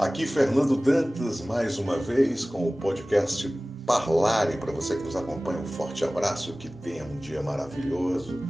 Aqui Fernando Dantas, mais uma vez, com o podcast Parlare. Para você que nos acompanha, um forte abraço, que tenha um dia maravilhoso.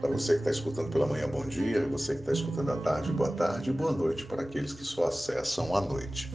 Para você que está escutando pela manhã, bom dia. Você que está escutando à tarde, boa tarde. Boa noite para aqueles que só acessam à noite.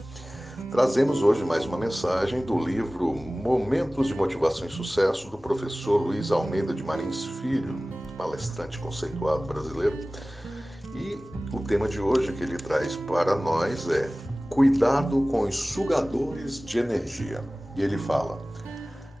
Trazemos hoje mais uma mensagem do livro Momentos de Motivação e Sucesso, do professor Luiz Almeida de Marins Filho, palestrante conceituado brasileiro. E o tema de hoje que ele traz para nós é Cuidado com os sugadores de energia. E ele fala: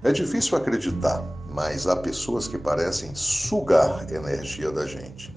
É difícil acreditar, mas há pessoas que parecem sugar energia da gente.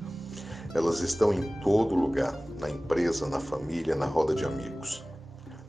Elas estão em todo lugar, na empresa, na família, na roda de amigos.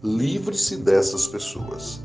Livre-se dessas pessoas.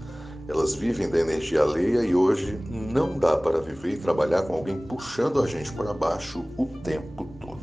Elas vivem da energia alheia e hoje não dá para viver e trabalhar com alguém puxando a gente para baixo o tempo todo.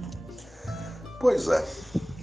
Pois é,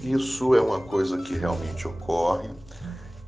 isso é uma coisa que realmente ocorre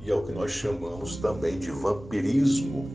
e é o que nós chamamos também de vampirismo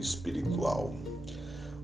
espiritual,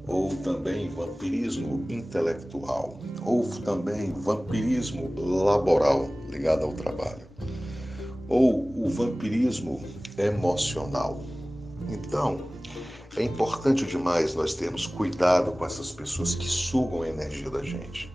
ou também vampirismo intelectual, ou também vampirismo laboral ligado ao trabalho, ou o vampirismo emocional. Então, é importante demais nós termos cuidado com essas pessoas que sugam a energia da gente.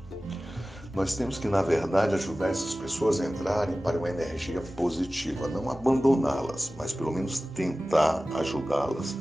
Nós temos que, na verdade, ajudar essas pessoas a entrarem para uma energia positiva, não abandoná-las, mas pelo menos tentar ajudá-las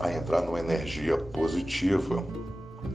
a entrar numa energia positiva.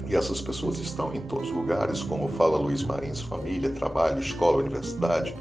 E essas pessoas estão em todos os lugares, como fala Luiz Marins, família, trabalho, escola, universidade,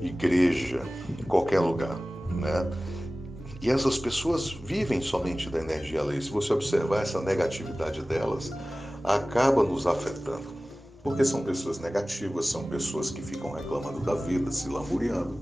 igreja, em qualquer lugar, né? E essas pessoas vivem somente da energia lei. Se você observar essa negatividade delas, acaba nos afetando porque são pessoas negativas, são pessoas que ficam reclamando da vida, se lamuriando.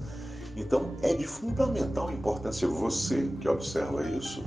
Então, é de fundamental importância você que observa isso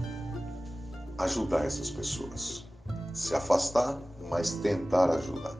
ajudar essas pessoas. Se afastar, mas tentar ajudar.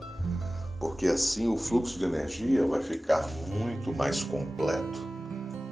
Porque assim o fluxo de energia vai ficar muito mais completo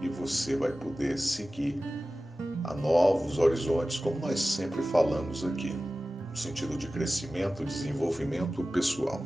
e você vai poder seguir a novos horizontes, como nós sempre falamos aqui, no sentido de crescimento, desenvolvimento pessoal.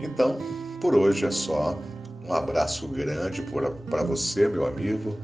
Então, por hoje é só. Um abraço grande para você, meu amigo.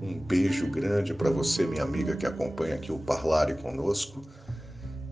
Um beijo grande para você, minha amiga que acompanha aqui o Parlare conosco.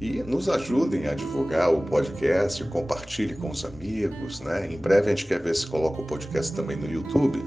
E nos ajudem a divulgar o podcast, compartilhe com os amigos, né? Em breve a gente quer ver se coloca o podcast também no YouTube,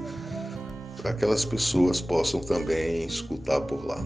para que aquelas pessoas possam também escutar por lá.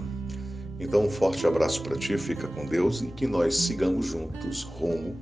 Então, um forte abraço para ti, fica com Deus e que nós sigamos juntos rumo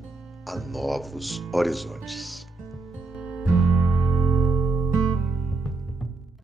a novos horizontes.